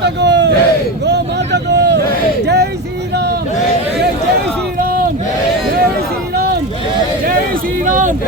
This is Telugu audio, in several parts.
మాతకు. గో మాతకు. జై శ్రీరామ్. జై జై శ్రీరామ్. జై శ్రీరామ్. జై శ్రీరామ్.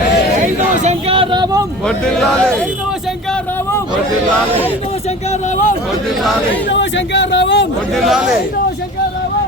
ఐదవ శంకరామం వర్ధిల్లాలి. ఐదవ శంకరామం వర్ధిల్లాలి. ఐదవ శంకరామం వర్ధిల్లాలి. ఐదవ శంకరామం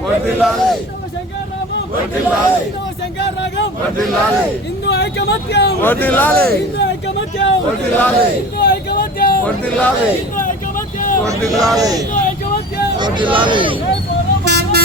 వర్ధిల్లాలి. ఐదవ శంకరాగం వర్ధిల్లాలి. హిందూ వర్ధిల్లాలి. హిందూ ఐకమత్యం. హిందూ ఐకమత్యం. హిందూ ఐకమత్యం. హిందూ ఐకమత్యం వర్ధిల్లాలి. జై బోలో భారత్.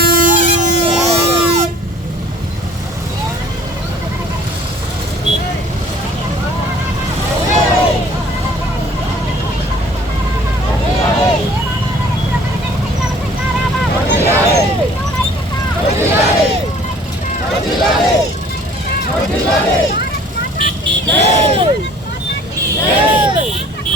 ఈరోజు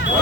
ఐదవ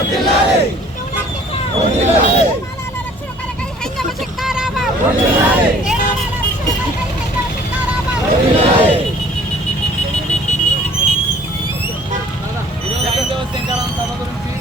శంకరం సభ గురించి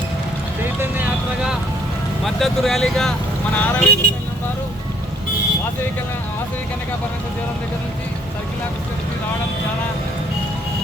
చైతన్య యాత్రగా మద్దతు ర్యాలీగా మన ఆరోగ్య సంఘం వారు వాసవి కన్య వాసవి కన్యకా దగ్గర నుంచి సర్కిల్ ఆఫీస్ నుంచి రావడం చాలా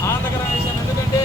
ఆనందకరమైన విషయం. ఎందుకంటే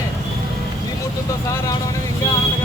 శ్రీమూర్తులతో సహా రావడం అనేది ఇంకా ఆనందకరమైన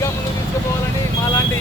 ఇంకా ముందుకు తీసుకుపోవాలని మాలాంటి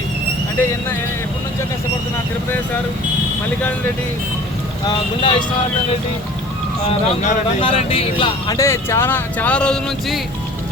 అంటే ఎన్న ఎప్పటి నుంచో కష్టపడుతున్న తిరుపతి సారు మల్లికార్జున రెడ్డి గుండా విష్ణువర్ధన్ రెడ్డి రంగారెడ్డి. ఇట్లా అంటే చాలా చాలా రోజుల నుంచి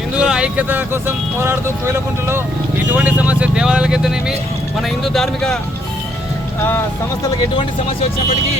హిందువుల ఐక్యత కోసం పోరాడుతూ కోయిలకుంటలో ఎటువంటి సమస్య దేవాలయాలకైతేనేమి మన హిందూ ధార్మిక సంస్థలకు ఎటువంటి సమస్య వచ్చినప్పటికీ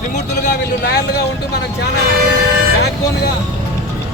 త్రిమూర్తులుగా వీళ్ళు లాయర్లుగా ఉంటూ మనకు చాలా బ్యాక్ బోన్గా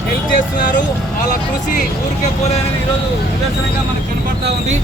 హెల్ప్ చేస్తున్నారు. వాళ్ళ కృషి ఊరికే పోలేదని ఈరోజు నిదర్శనంగా మనకు కనపడతా ఉంది.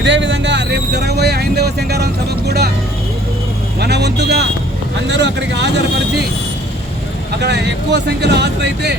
ఇదే విధంగా రేపు జరగబోయే హైందవ శంకరం సభకు కూడా మన వంతుగా అందరూ అక్కడికి హాజరుపరిచి అక్కడ ఎక్కువ సంఖ్యలో హాజరైతే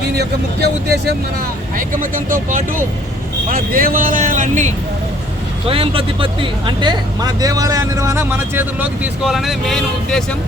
దీని యొక్క ముఖ్య ఉద్దేశం మన ఐకమత్యంతో పాటు మన దేవాలయాలన్నీ స్వయం ప్రతిపత్తి అంటే మన దేవాలయ నిర్వహణ మన చేతుల్లోకి తీసుకోవాలనేది మెయిన్ ఉద్దేశం.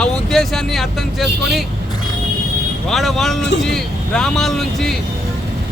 ఆ ఉద్దేశాన్ని అర్థం చేసుకొని వాడవాడల నుంచి గ్రామాల నుంచి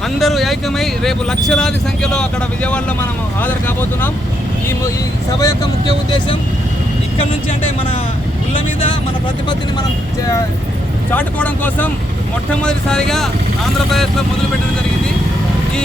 అందరూ ఏకమై రేపు లక్షలాది సంఖ్యలో అక్కడ విజయవాడలో మనం హాజరు కాబోతున్నాం. ఈ ఈ సభ యొక్క ముఖ్య ఉద్దేశం ఇక్కడ నుంచి అంటే మన ఇళ్ళ మీద మన ప్రతిపత్తిని మనం చే- చాటుకోవడం కోసం మొట్టమొదటిసారిగా ఆంధ్రప్రదేశ్లో మొదలుపెట్టడం జరిగింది. ఈ